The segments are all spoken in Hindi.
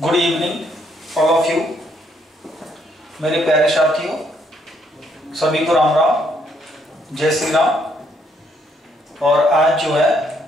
Good evening all of you मेरे प्यारे साथियों, सभी को राम राम, जय श्री राम। और आज जो है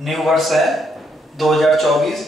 न्यू वर्ष है 2024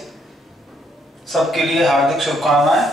सबके लिए हार्दिक शुभकामनाएँ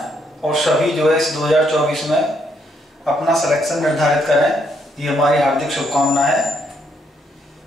और सभी जो है इस 2024 में अपना सिलेक्शन निर्धारित करें, ये हमारी हार्दिक शुभकामना है।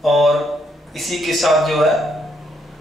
और इसी के साथ जो है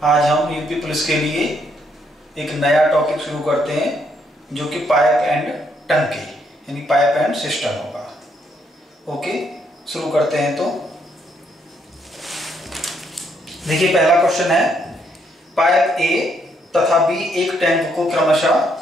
आज हम यूपी पुलिस के लिए एक नया टॉपिक शुरू करते हैं, जो कि पाइप एंड टंकी, यानी पाइप एंड सिस्टम होगा। ओके शुरू करते हैं तो। देखिए, पहला क्वेश्चन है पाइप ए तथा बी एक टैंक को क्रमशः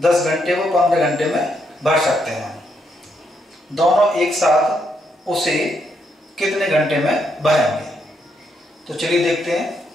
10 घंटे व 15 घंटे में भर सकते हैं। दोनों एक साथ उसे कितने घंटे में भरेंगे? तो चलिए देखते हैं।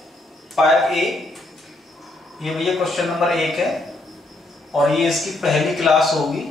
पाइप ए, ये भैया क्वेश्चन नंबर एक है, और ये इसकी पहली क्लास होगी।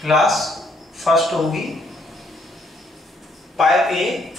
क्लास फ़र्स्ट होगी। पाइप ए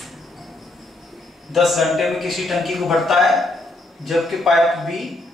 10 घंटे में किसी टंकी को भरता है, जबकि पाइप बी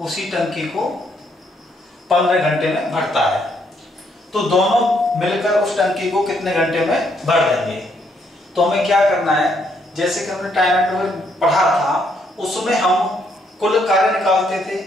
उसी टंकी को 15 घंटे में भरता है। तो दोनों मिलकर उस टंकी को कितने घंटे में भर देंगे? तो हमें क्या करना है? जैसे कि हमने टाइम एंड में पढ़ा था, उसमें हम कुल कार्य निकालते थे,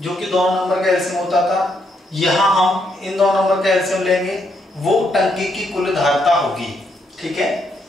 जो कि दो नंबर का एल्सियम होता था। यहाँ हम इन दो नंबर का एल्सियम लेंगे, वो टंकी की कुल धारता होगी, ठीक है?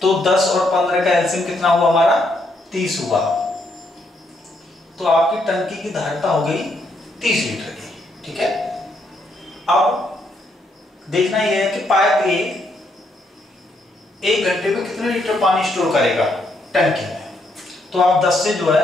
तो 10 और 15 का एल्सियम कितना हुआ हमारा? 30 हुआ। तो आपकी टंकी की धारता हो गई 30 लीटर की, ठीक है? अब देखना यह है कि पाइप ए एक घंटे में कितने लीटर पानी स्टोर करेगा? टंकी में। तो आप 10 से जो है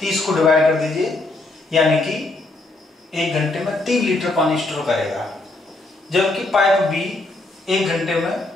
30 को डिवाइड कर दीजिए, यानी कि एक घंटे में तीन लीटर पानी स्टोर करेगा। जबकि पाइप बी एक घंटे में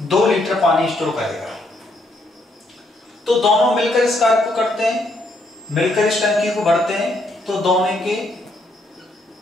दो लीटर पानी स्टोर करेगा। तो दोनों मिलकर इस कार्य को करते हैं, मिलकर इस टंकी को भरते हैं तो दोनों के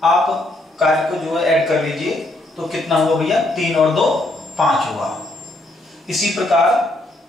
आप कार्य को जो है ऐड कर लीजिए तो कितना हुआ भैया? तीन और दो, पाँच हुआ। इसी प्रकार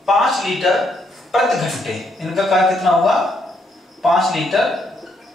पाँच लीटर प्रति घंटे, इनका कार्य कितना हुआ? पाँच लीटर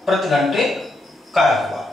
प्रति घंटे कार्य हुआ।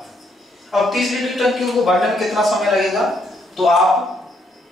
अब तीस लीटर टंकी को भरने में कितना समय लगेगा? तो आप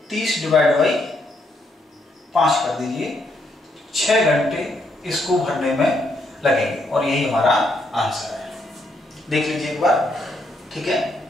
तीस डिवाइड बाई पाँच कर दीजिए, छह घंटे इसको भरने में लगेंगे। और यही हमारा आंसर है। देख लीजिए एक बार, ठीक है?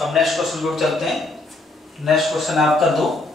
अब नेक्स्ट क्वेश्चन चलते हैं। नेक्स्ट क्वेश्चन आपका दो।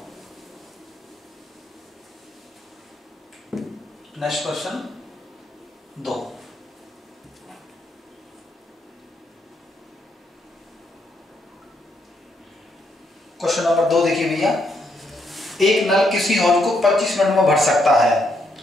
नेक्स्ट क्वेश्चन दो। क्वेश्चन नंबर दो देखिए भैया। एक नल किसी हौज को 25 मिनट में भर सकता है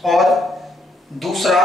और दूसरा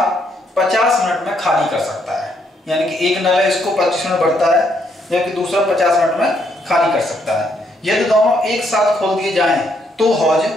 50 मिनट में खाली कर सकता है। यानी कि एक नल है, इसको 25 मिनट भरता है जबकि दूसरा 50 मिनट में खाली कर सकता है। यदि दोनों एक साथ खोल दिए जाएँ तो हौज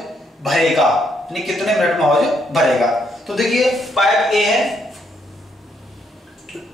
भरेगा। यानी कितने मिनट में हौज भरेगा? तो देखिए पाइप ए है,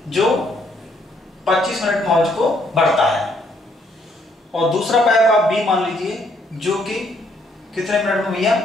जो 25 मिनट में हौज को बढ़ता है। और दूसरा पाइप आप बी मान लीजिए, जो कि कितने मिनट में भैया?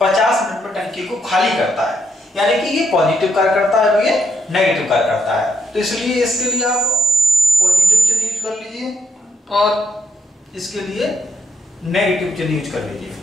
50 मिनट में टंकी को खाली करता है। यानी कि ये पॉजिटिव कार्य करता है और ये नेगेटिव कार्य करता है। तो इसलिए इसके लिए आप पॉजिटिव चिन्ह यूज़ कर लीजिए और इसके लिए नेगेटिव चिन्ह यूज़ कर लीजिए।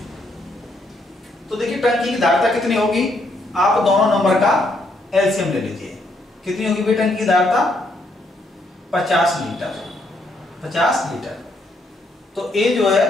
तो देखिए, टंकी की धारता कितनी होगी? आप दोनों नंबर का एलसीएम ले लीजिए। कितनी होगी टंकी की धारता? 50 लीटर। 50 लीटर। तो ए जो है,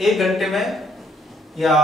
एक घंटे में या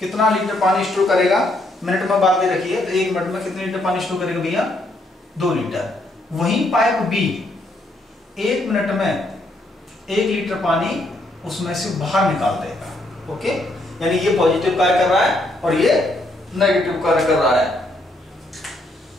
कितना लीटर पानी स्टोर करेगा? मिनट में बात दे रखी है तो एक मिनट में कितने लीटर पानी स्टोर करेगा भैया? दो लीटर। वहीं पाइप बी, एक मिनट में एक लीटर पानी उसमें से बाहर निकाल देगा। ओके? यानी ये पॉजिटिव कार्य कर रहा है और ये नेगेटिव कार्य कर रहा है।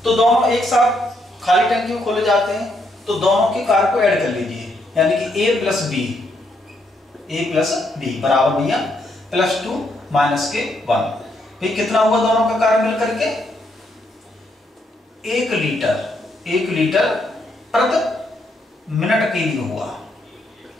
तो दोनों एक साथ खाली टंकी में खोले जाते हैं तो दोनों के कार्य को ऐड कर लीजिए। यानी कि A plus B A plus B बराबर भैया प्लस टू माइनस के वन फिर कितना हुआ दोनों का कार्य मिलकर के? एक लीटर एक लीटर प्रति मिनट के लिए हुआ।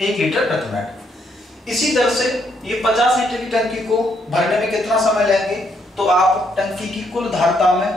एक लीटर प्रति मिनट इसी तरह से ये 50 लीटर की टंकी को भरने में कितना समय लेंगे तो आप टंकी की कुल धारता में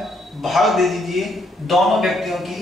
भाग दे दीजिए दोनों व्यक्तियों की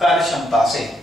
कार्य क्षमता से।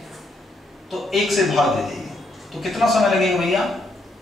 तो एक से भाग दे दीजिए। तो कितना समय लगेगा भैया?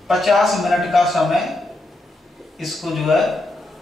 पचास मिनट का समय इसको जो है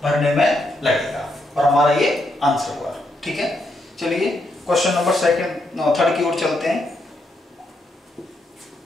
भरने में लगेगा। और हमारा ये आंसर हुआ। ठीक है? चलिए, क्वेश्चन नंबर सेकंड थर्ड की ओर चलते हैं।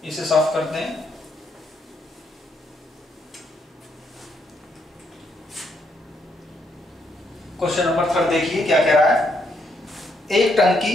इसे साफ़ करते हैं। क्वेश्चन नंबर थर्ड देखिए क्या कह रहा है। एक टंकी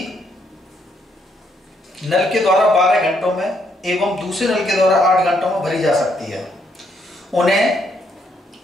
नल के द्वारा 12 घंटों में एवं दूसरे नल के द्वारा 8 घंटों में भरी जा सकती है। उन्हें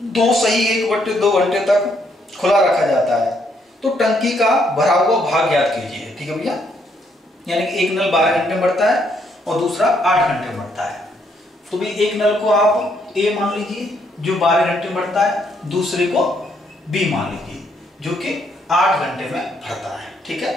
दो सही एक बट्टे दो घंटे तक खुला रखा जाता है। तो टंकी का भरा हुआ भाग याद कीजिए, ठीक है भैया? यानी कि एक नल 12 घंटे में बढ़ता है और दूसरा 8 घंटे में बढ़ता है। तो भी एक नल को आप ए मान लीजिए, जो 12 घंटे में बढ़ता है, दूसरे को बी मान लीजिए। जो कि आठ घंटे में भरता है, ठीक है?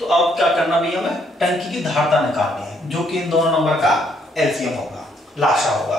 तो अब क्या करना भी हमें? टंकी की धारता निकालनी है, जो कि इन दोनों नंबर का एल्सियम होगा, लाशा होगा।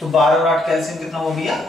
तो बारह और आठ का एलसीएम कितना हो गया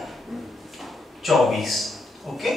चौबीस, ओके?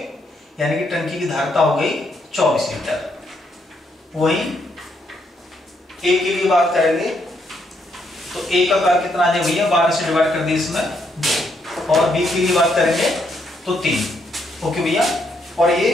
यानी कि टंकी की धारता हो गई चौबीस लीटर। वही ए के लिए बात करेंगे तो ए का कार कितना आ जाए भैया? बारह से डिवाइड कर दिए इसमें दो, और बी के लिए बात करेंगे तो तीन। ओके भैया? और ये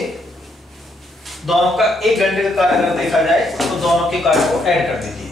दोनों का एक घंटे का कार्य अगर देखा जाए तो दोनों के कार्य को ऐड कर दीजिए।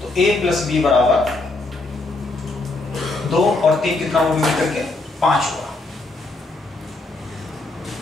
तो ए प्लस बी बराबर दो और तीन कितना मिलकर के? पाँच हुआ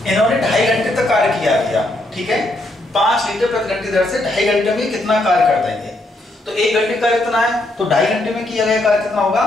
इन्होंने ढाई घंटे तक कार्य किया गया ठीक है? पाँच लीटर प्रति घंटे दर से ढाई घंटे में कितना कार्य कर देंगे। तो एक घंटे का कितना है? तो ढाई घंटे में किया गया कार्य कितना होगा?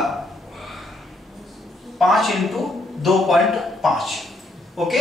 पाँच इंटू दो पॉइंट पाँच ओके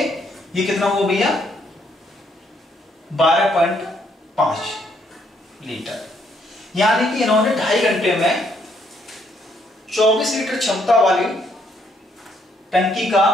ये कितना हुआ भैया? बारह पॉइंट पाँच लीटर। यानी कि इन्होंने ढाई घंटे में चौबीस लीटर क्षमता वाली टंकी का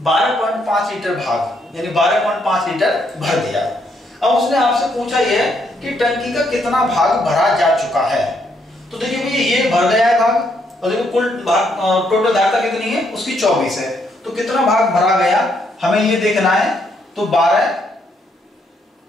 बारह पॉइंट पाँच लीटर भाग, यानी बारह पॉइंट पाँच लीटर भर दिया। अब उसने आपसे पूछा यह कि टंकी का कितना भाग भरा जा चुका है? तो देखिए भैया, ये भर गया है भाग, और देखिए कुल भाग टोटल धारता कितनी है, उसकी चौबीस है। तो कितना भाग भरा गया? हमें ये देखना है तो बारह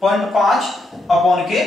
पॉइंट पाँच अपॉन के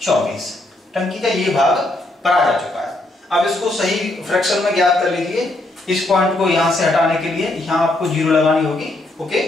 चौबीस। टंकी का ये भाग भरा जा चुका है। अब इसको सही फ्रैक्शन में ज्ञात कर लीजिए। इस पॉइंट को यहाँ से हटाने के लिए यहाँ आपको ज़ीरो लगानी होगी। ओके?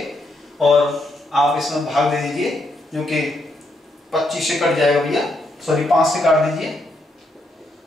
और आप इसमें भाग दे दीजिए, जो कि 25 से कट जाएगा भैया। सॉरी, पाँच से काट दीजिए।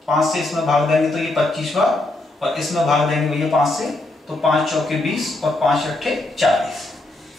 पाँच से इसमें भाग देंगे तो ये पच्चीस बार और इसमें भाग देंगे भैया पाँच से तो पाँच चौके बीस और पाँच अट्ठे चालीस।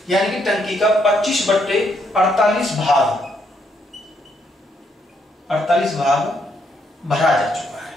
यानी कि टंकी का 25 बट्टे 48 भाग 48 भाग भरा जा चुका है।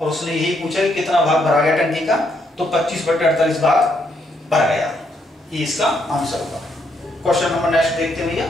और उसने यही पूछा कि कितना भाग भरा गया टंकी का? तो 25 बट्टे 48 भाग भर गया। ये इसका आंसर होगा। क्वेश्चन नंबर नेक्स्ट देखते भैया।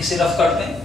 इसे रफ करते हैं।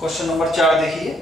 क्वेश्चन नंबर चार देखिए।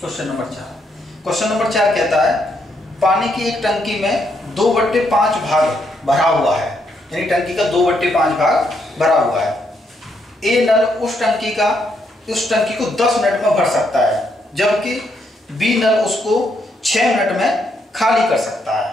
क्वेश्चन नंबर चार। क्वेश्चन नंबर चार कहता है, पानी की एक टंकी में दो बट्टे पाँच भाग भरा हुआ है। यानी टंकी का दो बट्टे पाँच भाग भरा हुआ है। ए नल उस टंकी का, उस टंकी को दस मिनट में भर सकता है, जबकि बी नल उसको छह मिनट में खाली कर सकता है।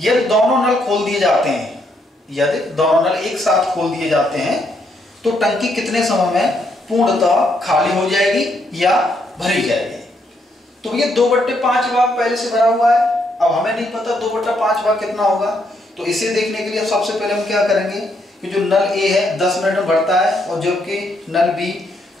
यदि दोनों नल खोल दिए जाते हैं, यदि दोनों नल एक साथ खोल दिए जाते हैं तो टंकी कितने समय में पूर्णतः खाली हो जाएगी या भरी जाएगी? तो भैया दो बट्टे पाँच भाग पहले से भरा हुआ है। अब हमें नहीं पता दो बट्टा पाँच भाग कितना होगा। तो इसे देखने के लिए सबसे पहले हम क्या करेंगे कि जो नल ए है, दस मिनट में भरता है और जबकि नल बी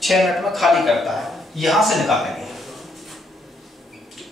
छह मिनट में खाली करता है। यहाँ से निकालेंगे।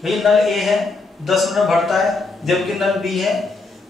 भैया नल ए है, दस मिनट भरता है, जबकि नल बी है,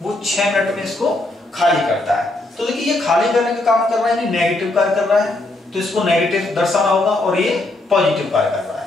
वो छह मिनट में इसको खाली करता है। तो देखिए, ये खाली करने का काम कर रहा है नेगेटिव कार्य कर रहा है। तो इसको नेगेटिव दर्शाना होगा और ये पॉजिटिव कार्य कर रहा है।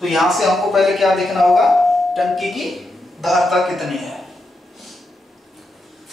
तो यहाँ से हमको पहले क्या देखना होगा? टंकी की धारता कितनी है?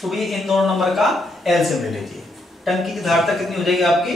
तो ये इन दोनों नंबर का एल से ले लीजिए। टंकी की धारता कितनी हो जाएगी आपकी?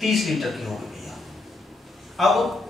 तीस लीटर की होगी भैया। अब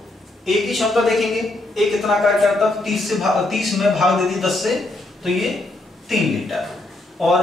ए की क्षमता देखेंगे। ए कितना कार्य करता है? तीस से तीस में भाग दे दी दस से तो ये तीन लीटर। और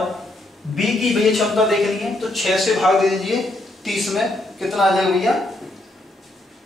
बी की भैया क्षमता देख लीजिए तो छह से भाग दे दीजिए, तीस में कितना आ जाएगा भैया?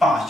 पाँच।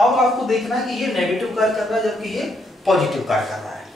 अब आपको देखना है कि ये नेगेटिव कार्य कर रहा है, जबकि ये पॉजिटिव कार्य कर रहा है।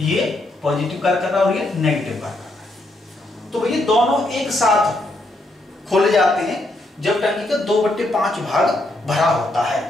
ये पॉजिटिव कार्य कर रहा है और ये नेगेटिव कार्य कर रहा है। तो भैया दोनों एक साथ खोले जाते हैं, जब टंकी का दो बट्टे पाँच भाग भरा होता है।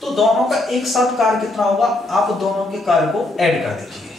तो दोनों का एक साथ कार्य कितना होगा? आप दोनों के कार्य को ऐड कर दीजिए।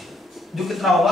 जो कितना होगा?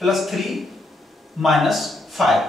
प्लस थ्री माइनस फाइव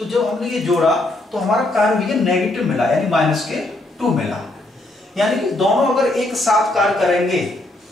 तो जब हमने ये जोड़ा तो हमारा कार्य भी नेगेटिव मिला, यानी माइनस के टू मिला। यानी कि दोनों अगर एक साथ कार्य करेंगे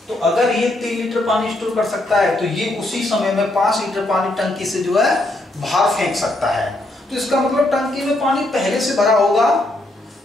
तो अगर ये तीन लीटर पानी स्टोर कर सकता है तो ये उसी समय में पाँच लीटर पानी टंकी से जो है, बाहर फेंक सकता है। तो इसका मतलब टंकी में पानी पहले से भरा होगा,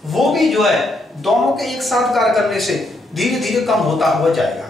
वो भी जो है, दोनों के एक साथ कार्य करने से धीरे धीरे कम होता हुआ जाएगा।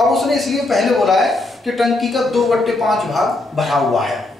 अब उसने इसलिए पहले बोला है कि टंकी का दो बट्टे पाँच भाग भरा हुआ है।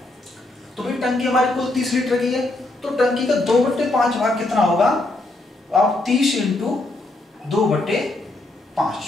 तो भाई टंकी हमारी कुल तीस लीटर की है तो टंकी का दो बट्टे पाँच भाग कितना होगा? आप तीस इंटू दो बट्टे पाँच।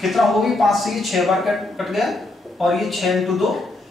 कितना भी पाँच से ये छह बार कट कट गया, और ये छह इंटू दो,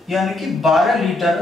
यानी कि बारह लीटर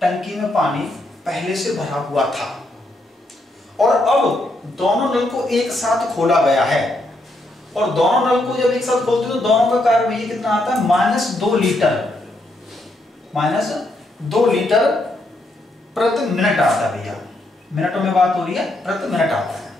टंकी में पानी पहले से भरा हुआ था। और अब दोनों नल को एक साथ खोला गया है। और दोनों नल को जब एक साथ खोलते तो दोनों का कार्य कितना आता है? माइनस दो लीटर। माइनस दो लीटर प्रति मिनट आता है भैया। मिनटों में बात हो रही है, प्रति मिनट आता है।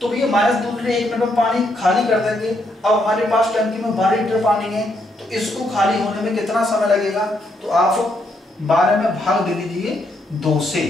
तो भैया माइनस दो लीटर, एक मिनट में पानी खाली कर देंगे। अब हमारे पास टंकी में बारह लीटर पानी है तो इसको खाली होने में कितना समय लगेगा? तो आप बारह में भाग दे दीजिए दो से।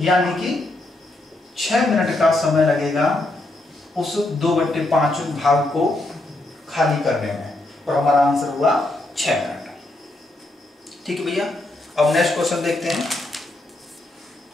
यानी कि छह मिनट का समय लगेगा उस दो बट्टे पाँच भाग को खाली करने में। और हमारा आंसर हुआ छह मिनट। ठीक है भैया? अब नेक्स्ट क्वेश्चन देखते हैं।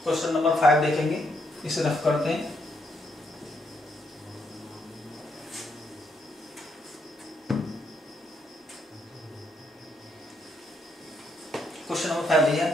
क्वेश्चन नंबर फाइव देखेंगे। इसे रफ करते हैं। क्वेश्चन नंबर फाइव भैया,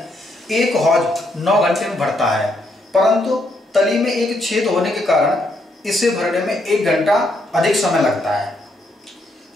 एक हौज नौ घंटे में भरता है, परंतु तली में एक छेद होने के कारण इसे भरने में एक घंटा अधिक समय लगता है।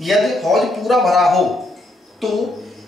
यदि हौज पूरा भरा हो तो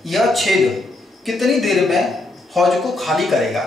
यह छेद कितनी देर में हौज को खाली करेगा?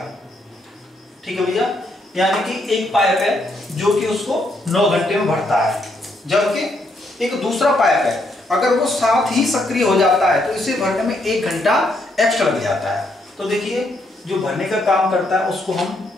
ठीक है भैया? यानी कि एक पाइप है जो कि उसको नौ घंटे में भरता है। जबकि एक दूसरा पाइप है, अगर वो साथ ही सक्रिय हो जाता है तो इसे भरने में एक घंटा एक्स्ट्रा लग जाता है। तो देखिए, जो भरने का काम करता है, उसको हम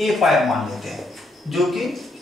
ए पाइप मान लेते हैं, जो कि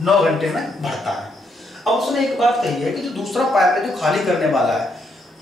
नौ घंटे में भरता है। अब उसने एक बात कही है कि जो दूसरा पाइप है जो खाली करने वाला है,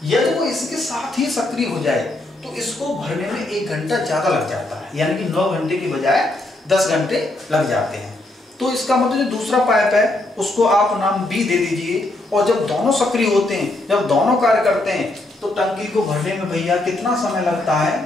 यदि वो इसके साथ ही सक्रिय हो जाए इसको भरने में एक घंटा ज़्यादा लग जाता है। यानी कि नौ घंटे की बजाय दस घंटे लग जाते हैं। तो इसका मतलब जो दूसरा पाइप है, उसको आप नाम बी दे दीजिए। और जब दोनों सक्रिय होते हैं, जब दोनों कार्य करते हैं तो टंकी को भरने में भैया कितना समय लगता है?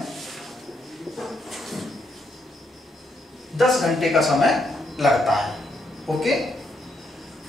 दस घंटे का समय लगता है। ओके?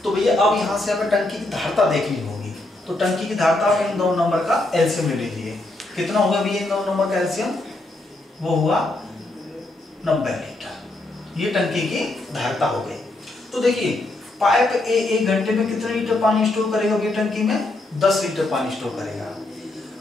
तो भैया, अब यहाँ से हमें टंकी की धारता देखनी होगी। तो टंकी की धारता आप इन दो नंबर का एल्सियम ले लीजिए। कितना भैया इन दो नंबर का एल्सियम वो हुआ नब्बे लीटर। ये टंकी की धारता हो गई। तो देखिए, पाइप ए, एक घंटे में कितने लीटर पानी स्टोर करेगा भैया टंकी में? दस लीटर पानी स्टोर करेगा।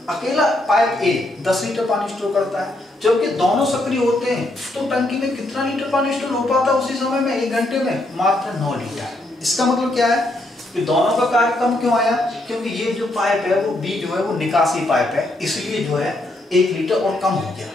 अकेला पाइप ए दस लीटर पानी स्टोर करता है। जबकि दोनों सक्रिय होते हैं तो टंकी में कितना लीटर पानी स्टोर हो पाता है उसी समय में? एक घंटे में, मात्र नौ लीटर। इसका मतलब क्या है? कि दोनों का कार्य कम क्यों आया? क्योंकि ये जो पाइप है, वो बी जो है, वो निकासी पाइप है। इसलिए जो है, एक लीटर और कम हो गया।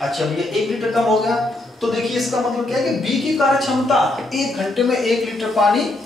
अच्छा भैया एक लीटर कम हो गया। तो देखिए, इसका मतलब क्या है कि बी की कार्य क्षमता एक घंटे में एक लीटर पानी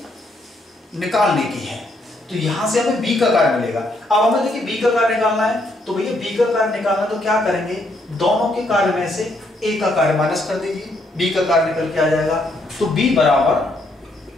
निकालने की है। तो यहाँ से हमें बी का कार्य मिलेगा। अब हमें देखिए बी का कार्य निकालना है। तो भैया बी का कार्य निकालना तो क्या करेंगे? दोनों के कार्य में से ए का कार्य माइनस कर दीजिए। बी का कार्य निकल के आ जाएगा। तो बी बराबर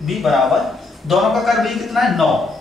बी बराबर दोनों का कार्य बी कितना है? नौ।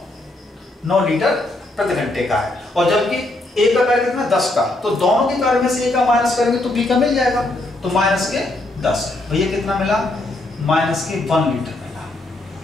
नौ लीटर प्रति घंटे का है। और जबकि ए का कार्य कितना? दस का। तो दोनों के कार्य में से ए का माइनस करेंगे तो बी का मिल जाएगा। तो माइनस के दस। भैया, कितना मिला? माइनस के वन लीटर मिला।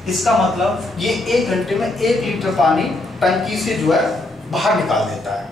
इसका मतलब ये एक घंटे में एक लीटर पानी टंकी से जो है बाहर निकाल देता है।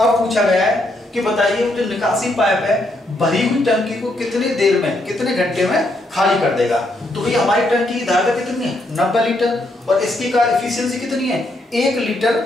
अब पूछा गया है कि बताइए जो निकासी पाइप है, भरी हुई टंकी को कितनी देर में, कितने घंटे में खाली कर देगा। तो भाई हमारी टंकी की धारता कितनी है? नब्बे लीटर। और इसकी का एफिशिएंसी कितनी है? एक लीटर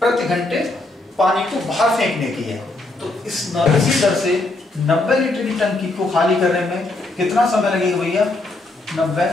प्रति घंटे पानी को बाहर फेंकने की है। तो इस इसी दर से नब्बे लीटर की टंकी को खाली करने में कितना समय लगेगा भैया? नब्बे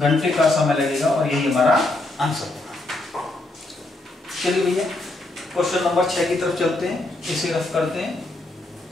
घंटे का समय लगेगा और यही हमारा आंसर होगा। चलिए भैया क्वेश्चन नंबर छह की तरफ़ चलते हैं। इसे रफ करते हैं।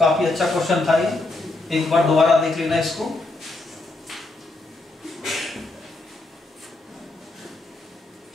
काफ़ी अच्छा क्वेश्चन था ये। एक बार दोबारा देख लेना इसको।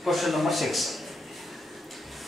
क्वेश्चन नंबर सिक्स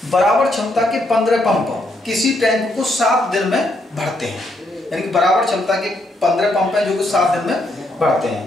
बराबर क्षमता के पंद्रह पंप किसी टैंक को सात दिन में भरते हैं। यानी कि बराबर क्षमता के पंद्रह पंप हैं जो कि सात दिन में भरते हैं।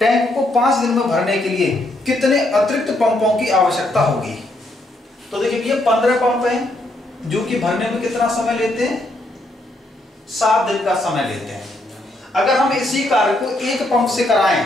टैंक को पाँच दिन में भरने के लिए कितने अतिरिक्त पंपों की आवश्यकता होगी? तो देखिए ये पंद्रह पंप हैं जो कि भरने में कितना समय लेते हैं? सात दिन का समय लेते हैं। अगर हम इसी कार्य को एक पंप से कराएँ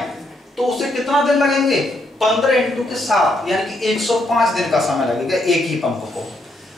तो उसे कितना दिन लगेंगे? पंद्रह इंटू के साथ यानी कि 105 दिन का समय लगेगा एक ही पंप को।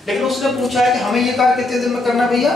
लेकिन उसने पूछा है कि हमें ये कार्य कितने दिन में करना भैया?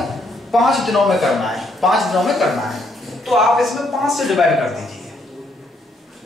पाँच दिनों में करना है, पाँच दिनों में करना है। तो आप इसमें पाँच से डिवाइड कर दीजिए।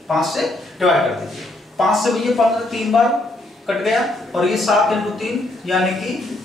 पाँच से डिवाइड कर दीजिए। पाँच से भैया पंद्रह तीन बार कट गया, और ये सात इंटू तीन, यानी कि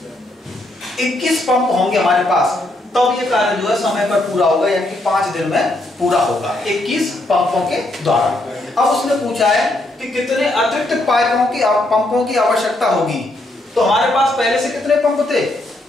इक्कीस पंप होंगे हमारे पास। तब ये कार्य जो है समय पर पूरा होगा, यानी कि पाँच दिन में पूरा होगा 21 पंपों के द्वारा। अब उसने पूछा है कि कितने अतिरिक्त पाइपों की पंपों की आवश्यकता होगी? तो हमारे पास पहले से कितने पंप थे?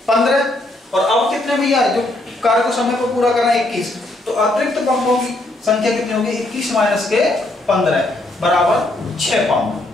पंद्रह। और अब कितने भैया? जो कार्य को समय पर पूरा करना इक्कीस। तो अतिरिक्त पंपों की संख्या कितनी होगी? इक्कीस माइनस के पंद्रह, बराबर छह पंप।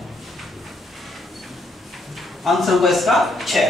आंसर होगा इसका छह।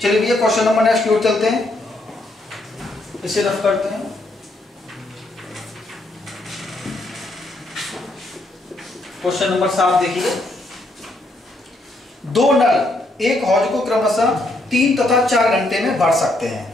चलिए भैया, क्वेश्चन नंबर नेक्स्ट की ओर चलते हैं। इसे रफ करते हैं। क्वेश्चन नंबर सात देखिए। दो नल, एक हौज को क्रमशः तीन तथा चार घंटे में भर सकते हैं।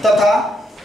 तथा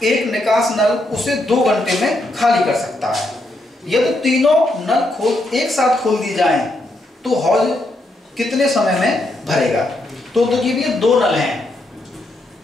एक निकास नल उसे दो घंटे में खाली कर सकता है। यदि तीनों नल खोल, एक साथ खोल दिए जाएँ तो हौज कितने समय में भरेगा? तो देखिए ये दो नल हैं।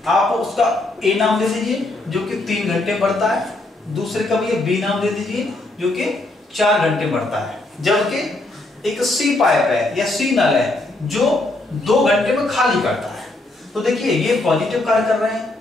आप उसका ए नाम दे दीजिए, जो कि तीन घंटे बढ़ता है। दूसरे का भी बी नाम दे दीजिए, जो कि चार घंटे बढ़ता है, जबकि एक सी पाइप है या सी नल है जो दो घंटे में खाली करता है। तो देखिए, ये पॉजिटिव कार्य कर रहे हैं,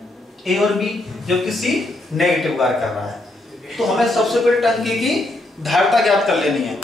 ए और बी, जबकि सी नेगेटिव कार्य कर रहा है। तो हमें सबसे पहले टंकी की धारता ज्ञात कर लेनी है।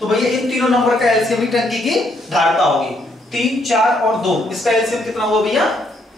तो भैया, इन तीनों नंबर का एलसीएम ही टंकी की धारता होगी। तीन, चार और दो, इसका एलसीएम कितना हुआ भैया?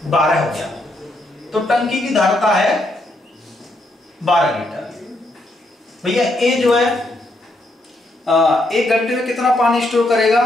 बारह हो गया। तो टंकी की धारता है बारह लीटर। भैया ए जो है एक घंटे में कितना पानी स्टोर करेगा?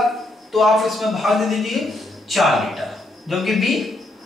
तो आप इसमें भाग दे दीजिए चार लीटर जबकि बी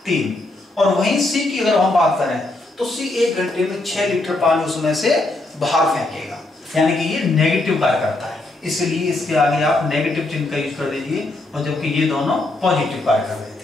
तीन। और वहीं सी की अगर हम बात करें तो सी एक घंटे में छह लीटर पानी उसमें से बाहर फेंकेगा। यानी कि ये नेगेटिव कार्य करता है। इसलिए इसके आगे आप नेगेटिव चिन्ह का यूज़ कर दीजिए, और जबकि ये दोनों पॉजिटिव कार्य कर रहे थे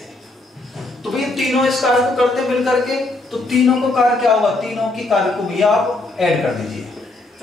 तो भैया तीनों इस कार्य को करते मिल करके तो तीनों को कार्य क्या होगा? तीनों की कार्य को भैया आप ऐड कर दीजिए।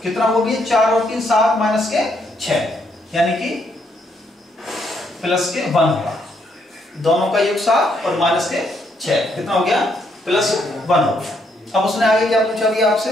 कितना हो गया? चार और तीन, सात माइनस के यानी कि प्लस के वन होगा। दोनों का योग सात और माइनस के कितना हो गया? प्लस वन हो गया। अब उसने आगे क्या पूछा भैया आपसे?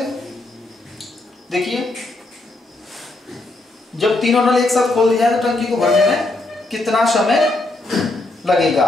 देखिए, जब तीनों नल एक साथ खोल दिया जाए तो टंकी को भरने में कितना समय लगेगा?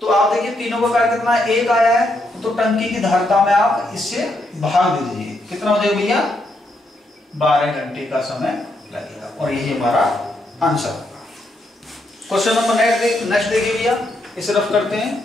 तो आप देखिए, तीनों का कार्य कितना एक आया है तो टंकी की धारता में आप इससे भाग दे दीजिए। कितना हो जाएगा भैया? बारह घंटे का समय लगेगा। और यही हमारा आंसर होगा। क्वेश्चन नंबर नेक्स्ट नेक्स्ट देखिए भैया। इसे रफ करते हैं।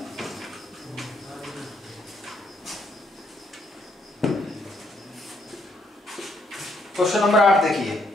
क्वेश्चन नंबर आठ देखिए।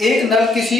एक नल किसी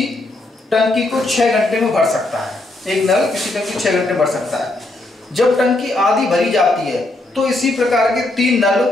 टंकी को छह घंटे में भर सकता है। एक नल किसी टंकी छह घंटे भर सकता है। जब टंकी आधी भरी जाती है तो इसी प्रकार के तीन नल,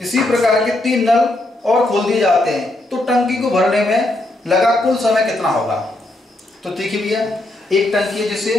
इसी प्रकार के तीन नल और खोल दिए जाते हैं। तो टंकी को भरने में लगा कुल समय कितना होगा? तो देखिए भैया, एक टंकी है जिसे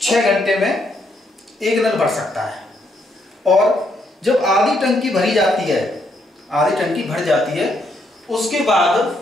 छह घंटे में एक नल भर सकता है। और जब आधी टंकी भरी जाती है, आधी टंकी भर जाती है, उसके बाद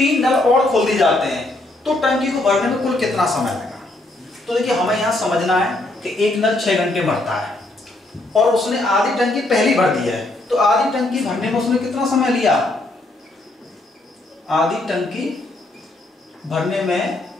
तीन नल और खोल दिए जाते हैं। तो टंकी को भरने में कुल कितना समय लगा? तो देखिए, हमें यहाँ समझना है कि एक नल छह घंटे भरता है और उसने आधी टंकी पहली भर दी है। तो आधी टंकी भरने में उसने कितना समय लिया? आधी टंकी भरने में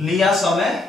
लिया समय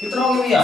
कितना हो गया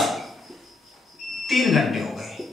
तीन घंटे हो गए।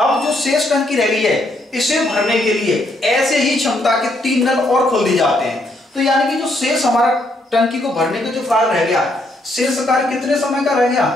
अब जो शेष टंकी रह गई है इसे भरने के लिए ऐसे ही क्षमता के तीन नल और खोल दिए जाते हैं। तो यानी कि जो शेष हमारा टंकी को भरने का जो कार्य रह गया, शेष कार्य कितने समय का रह गया?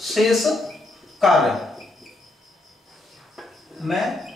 शेष कार्य। में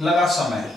लगा समय।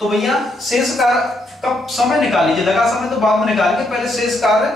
तो भैया, शेष कार्य कब समय निकाल लीजिए लगा समय तो बाद में निकालेंगे पहले शेष कार्य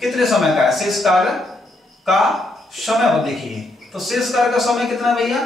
कितने समय का है? शेष कार्य का समय देखिए। तो शेष कार्य का समय कितना भैया?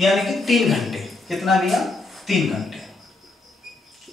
यानी कि तीन घंटे। कितना भैया? तीन घंटे।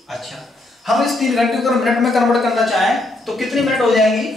अच्छा हम इस तीन घंटे को मिनट में कन्वर्ट करना चाहें तो कितने मिनट हो जाएँगी?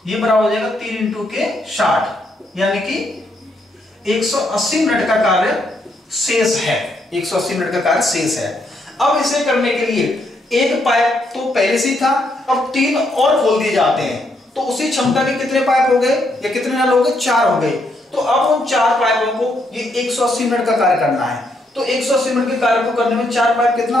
ये बराबर हो जाएगा तीन इंटू के साठ। यानी कि 180 मिनट का कार्य शेष है। 180 मिनट का कार्य शेष है। अब इसे करने के लिए एक पाइप तो पहले से ही था, अब तीन और खोल दिए जाते हैं। तो उसी क्षमता के कितने पाइप हो गए? या कितने नल हो गए? चार हो गए। तो अब उन चार पाइपों को, ये 180 मिनट का कार्य करना है। तो 180 मिनट के कार्य को करने में चार पाइप कितना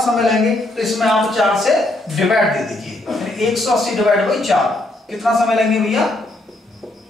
समय लेंगे? तो इसमें आप चार से डिवाइड दे दीजिए। एक सौ अस्सी डिवाइड बाई चार। कितना समय लेंगे भैया?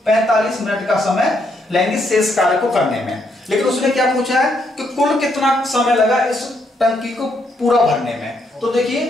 45 मिनट का समय लेंगे शेष कार्य को करने में। लेकिन उसने क्या पूछा है कि कुल कितना समय लगा इस टंकी को पूरा भरने में? तो देखिए,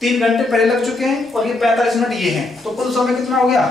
तीन घंटे पहले लग चुके हैं और ये पैंतालीस मिनट ये हैं। तो कुल समय कितना हो गया?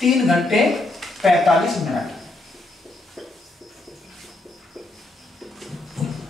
तीन घंटे पैंतालीस मिनट।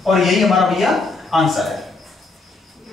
और यही हमारा भैया आंसर है।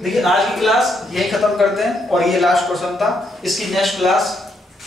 देखिए, आज की क्लास यही खत्म करते हैं और ये लास्ट क्वेश्चन था। इसकी नेक्स्ट क्लास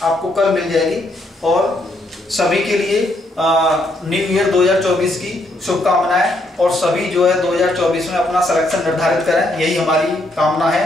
आपको कल मिल जाएगी और सभी के लिए न्यू ईयर 2024 की शुभकामनाएँ और सभी जो है 2024 में अपना सिलेक्शन निर्धारित करें। यही हमारी कामना है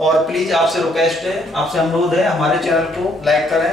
और प्लीज़ आपसे रिक्वेस्ट है, आपसे अनुरोध है, हमारे चैनल को लाइक करें,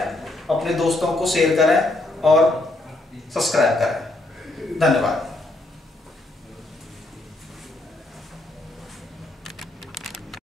अपने दोस्तों को शेयर करें और सब्सक्राइब करें। धन्यवाद।